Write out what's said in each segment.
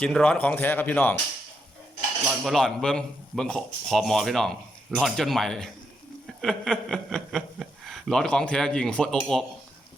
กินร้อนของแท้ครับพี่น้องร้อนบ่ร้อนเบิ้งเบิ้งขอบหมอพี่น้องร้อนจนใหม่ร้อนของแท้ยิงฝนอกอก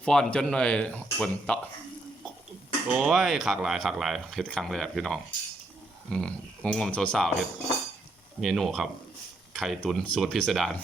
ฟ้อนจนเลยฝนตะโอ้ยขากหลายขากหลายเฮ็ดครั้งแรกพี่น้อง อืมงงงสาวๆเฮ็ดเมนูครับ ไข่ตุ๋นสูตรพิสดาร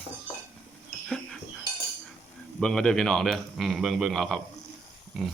เบิ่งก็เด้อพี่น้องเด้ออืมเบิ่งเบิ่งเอาครับ อืม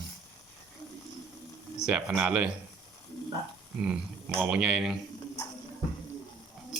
แสบขนาดเลย อืมหมอบางใหญ่หนึง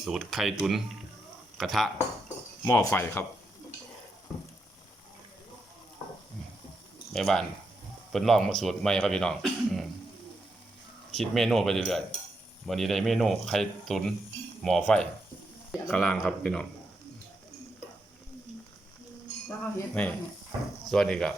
สูตรไข่ตุ๋นกระทะ หม้อไฟครับแม่บ้านเพิ่นลองมาสูตรใหม่ครับพี่น้องอืมคิดเมนูไปเรื่อยๆวันนี้ได้เมนูไข่ตุ๋นหม้อไฟข้างล่างครับพี่น้องแล้วเขาเฮ็ดนี่ส่วนนี้ก็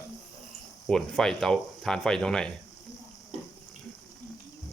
ปุ่นไฟเตาทานไฟตรงไหน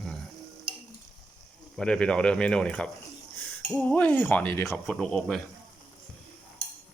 อืม มาเด้อพี่น้องเด้อเมนูนี่ครับโอ้ยหอนี่ดีครับฝดอกๆเลย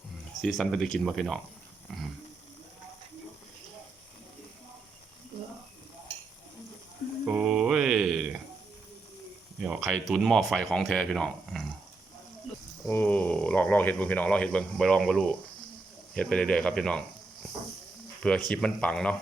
อืมสีสันเป็นจะกินมาพี่น้องโอ้ยเนี่ยวไข่ตุ๋นหม้อไฟของแท้พี่น้องอืมโอ้ลองลองเห็ดเบิ่งพี่น้องลองเห็ดเบิ่งบ่ลองบ่รู้เห็ดไปเรื่อยๆครับพี่น้องเพื่อคลิปมันปังเนาะ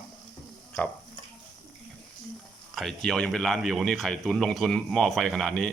ไข่เจียวยังเป็นล้านวิวนี่ไข่ตุ๋นลงทุนหม้อไฟขนาดนี้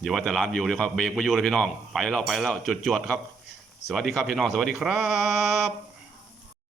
อย่าว่าแต่ล้านวิวเลยครับเบรกไปอยู่เลยพี่น้อง ไปแล้วไปแล้วจวดๆครับ สวัสดีครับพี่น้องสวัสดีครับ